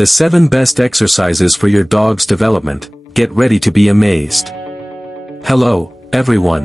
The 7 best exercises for your dog's development, get ready to be amazed. Hello, everyone.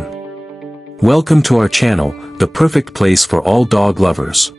Welcome to our channel, the perfect place for all dog lovers.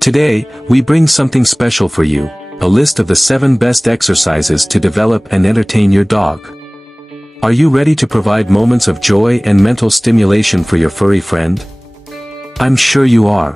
Today, we bring something special for you, a list of the 7 best exercises to develop and entertain your dog. Are you ready to provide moments of joy and mental stimulation for your furry friend? I'm sure you are.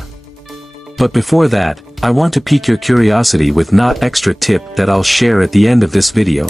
But before that, I want to pique your curiosity with not extra tip that I'll share at the end of this video.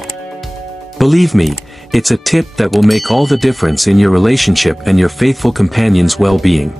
Believe me, it's a tip that will make all the difference in your relationship and your faithful companion's well-being.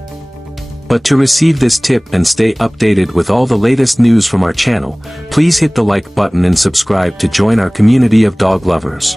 But to receive this tip and stay updated with all the latest news from our channel, please hit the like button and subscribe to join our community of dog lovers.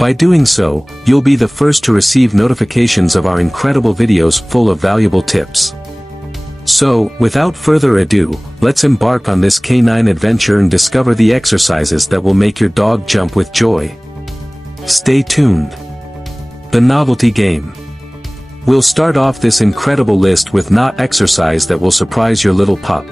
By doing so, you'll be the first to receive notifications of our incredible videos full of valuable tips. So, without further ado, let's embark on this canine adventure and discover the exercises that will make your dog jump with joy. Stay tuned. The Novelty Game We'll start off this incredible list with Knot exercise that will surprise your little pup.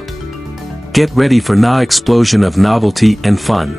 Get ready for Na explosion of novelty and fun.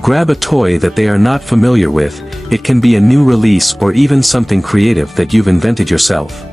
Grab a toy that they are not familiar with, it can be a new release or even something creative that you've invented yourself.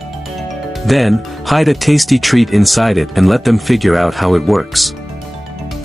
Then, hide a tasty treat inside it and let them figure out how it works.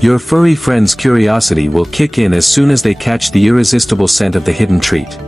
Your furry friend's curiosity will kick in as soon as they catch the irresistible scent of the hidden treat.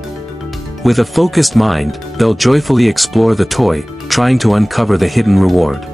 With a focused mind, they'll joyfully explore the toy, trying to uncover the hidden reward.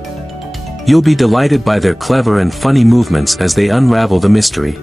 You'll be delighted by their clever and funny movements as they unravel the mystery.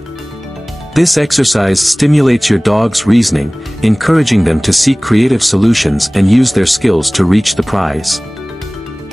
This exercise stimulates your dog's reasoning, encouraging them to seek creative solutions and use their skills to reach the prize.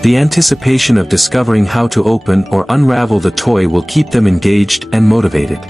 The anticipation of discovering how to open or unravel the toy will keep them engaged and motivated.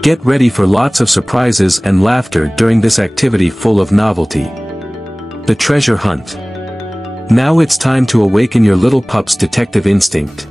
Get ready for lots of surprises and laughter during this activity full of novelty. The Treasure Hunt Now it's time to awaken your little pup's detective instinct.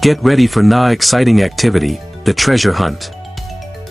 Get ready for Na exciting activity, the treasure hunt.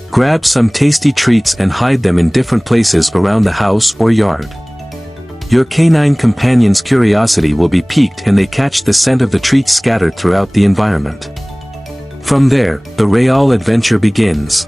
Grab some tasty treats and hide them in different places around the house or yard. Your canine companion's curiosity will be piqued and they catch the scent of the treats scattered throughout the environment. From there, the real adventure begins.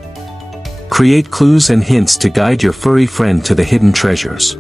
Create clues and hints to guide your furry friend to the hidden treasures.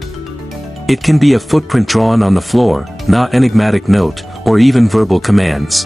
It can be a footprint drawn on the floor, not enigmatic note, or even verbal commands.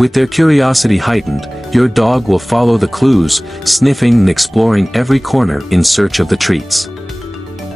With their curiosity heightened, your dog will follow the clues, sniffing and exploring every corner in search of the treats.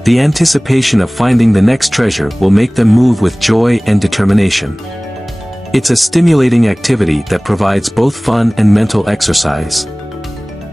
The anticipation of finding the next treasure will make them move with joy and determination. It's a stimulating activity that provides both fun and mental exercise.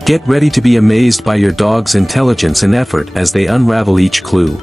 Get ready to be amazed by your dog's intelligence and effort as they unravel each clue.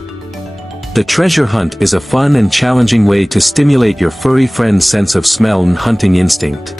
The treasure hunt is a fun and challenging way to stimulate your furry friend's sense of smell and hunting instinct.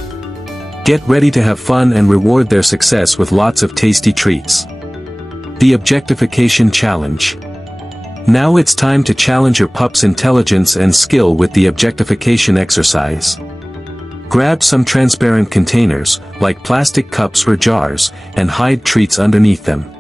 Get ready to have fun and reward their success with lots of tasty treats. The Objectification Challenge now it's time to challenge your pup's intelligence and skill with the objectification exercise. Grab some transparent containers, like plastic cups or jars, and hide treats underneath them.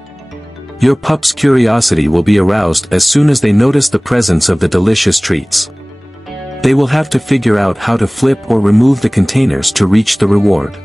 Your pup's curiosity will be aroused as soon as they notice the presence of the delicious treats. They will have to figure out how to flip or remove the containers to reach the reward.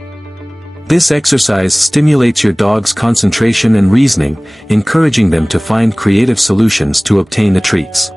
This exercise stimulates your dog's concentration and reasoning, encouraging them to find creative solutions to obtain the treats.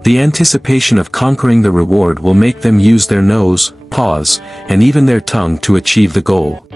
The anticipation of conquering the reward will make them use their nose, paws, and even their tongue to achieve the goal.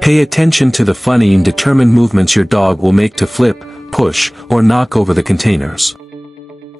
Pay attention to the funny and determined movements your dog will make to flip, push, or knock over the containers.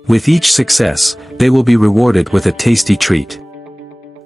With each success, they will be rewarded with a tasty treat.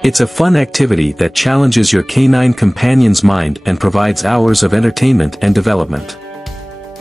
It's a fun activity that challenges your canine companion's mind and provides hours of entertainment and development.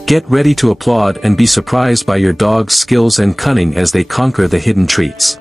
Get ready to applaud and be surprised by your dog's skills and cunning as they conquer the hidden treats.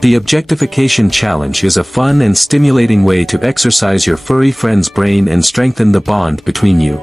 The Objectification Challenge is a fun and stimulating way to exercise your furry friend's brain and strengthen the bond between you.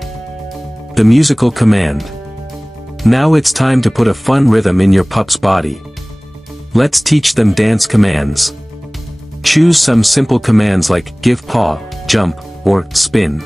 The Musical Command Now it's time to put a fun rhythm in your pup's body. Let's teach them dance commands. Choose some simple commands like give paw, jump, or spin.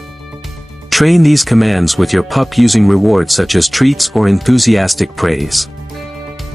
Train these commands with your pup using rewards such as treats or enthusiastic praise.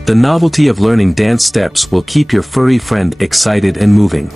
The novelty of learning dance steps will keep your furry friend excited and moving.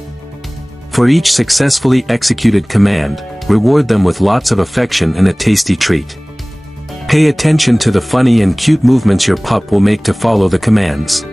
For each successfully executed command, reward them with lots of affection and a tasty treat. Pay attention to the funny and cute movements your pup will make to follow the commands.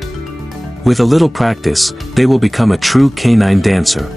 With a little practice, they will become a true canine dancer.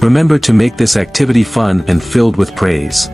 Remember to make this activity fun and filled with praise.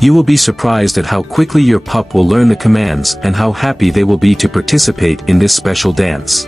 You will be surprised at how quickly your pup will learn the commands and how happy they will be to participate in this special dance.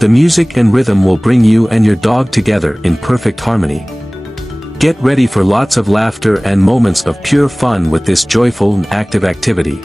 The music and rhythm will bring you and your dog together in perfect harmony. Get ready for lots of laughter and moments of pure fun with this joyful and active activity.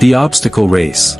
The Obstacle Race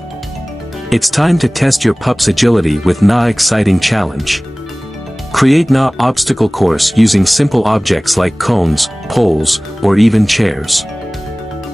It's time to test your pup's agility with Na Exciting Challenge. Create Na obstacle course using simple objects like cones, poles, or even chairs.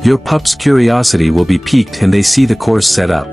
Your pup's curiosity will be piqued when they see the course set up.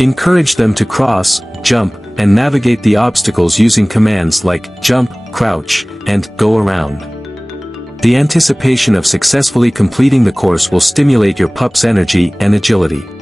Encourage them to cross, jump, and navigate the obstacles using commands like jump, crouch, and go around. The anticipation of successfully completing the course will stimulate your pup's energy and agility.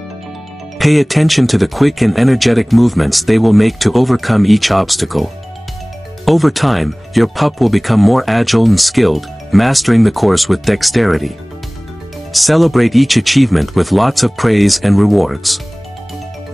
Pay attention to the quick and energetic movements they will make to overcome each obstacle. Over time, your pup will become more agile and skilled, mastering the course with dexterity. Celebrate each achievement with lots of praise and rewards.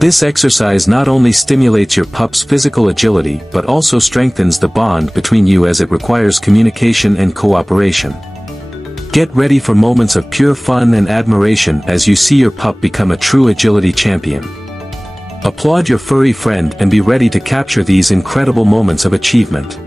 This exercise not only stimulates your pup's physical agility but also strengthens the bond between you as it requires communication and cooperation. Get ready for moments of pure fun and admiration as you see your pup become a true agility champion. Applaud your furry friend and be ready to capture these incredible moments of achievement.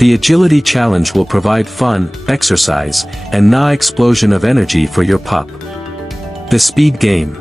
The Agility Challenge will provide fun, exercise, and na explosion of energy for your pup. The Speed Game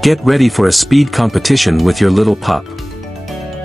Get ready for a speed competition with your little pup.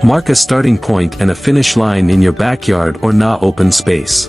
Mark a starting point and a finish line in your backyard or na open space.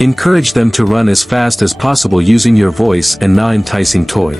Encourage them to run as fast as possible using your voice and na enticing toy.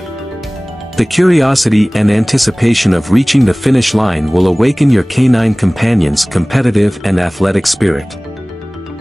The curiosity and anticipation of reaching the finish line will awaken your canine companion's competitive and athletic spirit.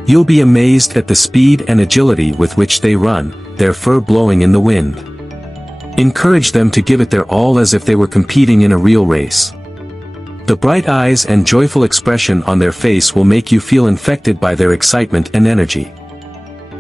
You'll be amazed at the speed and agility with which they run, their fur blowing in the wind. Encourage them to give it their all as if they were competing in a real race. The bright eyes and joyful expression on their face will make you feel infected by their excitement and energy.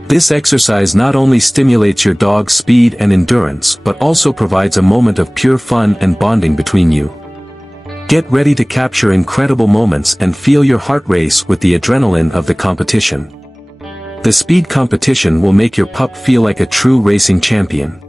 This exercise not only stimulates your dog's speed and endurance but also provides a moment of pure fun and bonding between you. Get ready to capture incredible moments and feel your heart race with the adrenaline of the competition. The speed competition will make your pup feel like a true racing champion.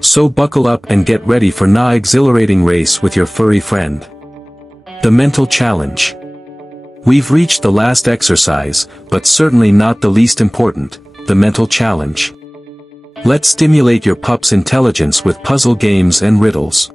So buckle up and get ready for na exhilarating race with your furry friend. The Mental Challenge We've reached the last exercise, but certainly not the least important, the mental challenge. Let's stimulate your pup's intelligence with puzzle games and riddles.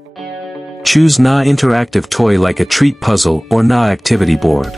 Choose Na interactive toy like a treat puzzle or Na activity board.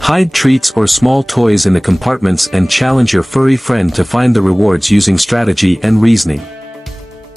Hide treats or small toys in the compartments and challenge your furry friend to find the rewards using strategy and reasoning.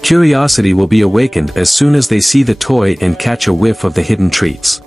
Curiosity will be awakened as soon as they see the toy and catch a whiff of the hidden treats.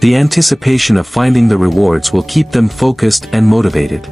The anticipation of finding the rewards will keep them focused and motivated.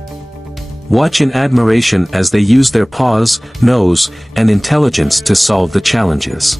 Watch in admiration as they use their paws, nose, and intelligence to solve the challenges.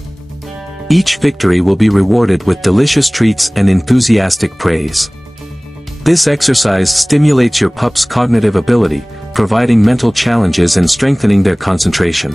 Each victory will be rewarded with delicious treats and enthusiastic praise. This exercise stimulates your pup's cognitive ability, providing mental challenges and strengthening their concentration.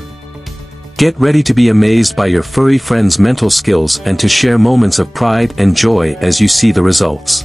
Get ready to be amazed by your furry friend's mental skills and to share moments of pride and joy as you see the results.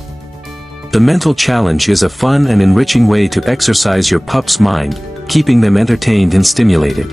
The mental challenge is a fun and enriching way to exercise your pup's mind, keeping them entertained and stimulated.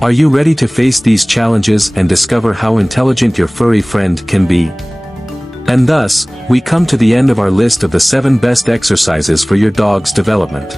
Are you ready to face these challenges and discover how intelligent your furry friend can be? And thus, we come to the end of our list of the 7 best exercises for your dog's development.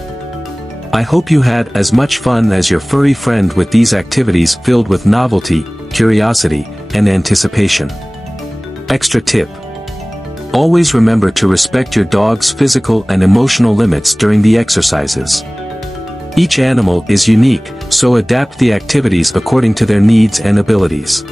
I hope you had as much fun as your furry friend with these activities filled with novelty, curiosity, and anticipation. Extra tip. Always remember to respect your dog's physical and emotional limits during the exercises. Each animal is unique, so adapt the activities according to their needs and abilities.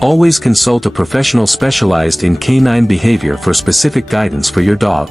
Always consult a professional specialized in canine behavior for specific guidance for your dog.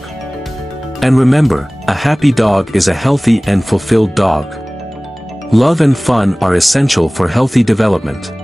And remember, a happy dog is a healthy and fulfilled dog. Love and fun are essential for healthy development.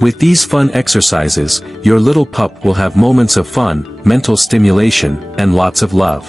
With these fun exercises, your little pup will have moments of fun, mental stimulation, and lots of love.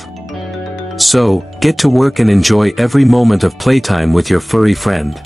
So, get to work and enjoy every moment of playtime with your furry friend.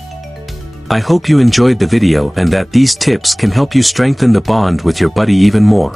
I hope you enjoyed the video and that these tips can help you strengthen the bond with your buddy even more.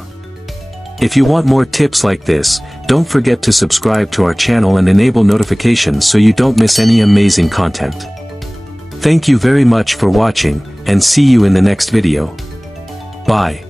If you want more tips like this, don't forget to subscribe to our channel and enable notifications so you don't miss any amazing content. Thank you very much for watching, and see you in the next video. Bye.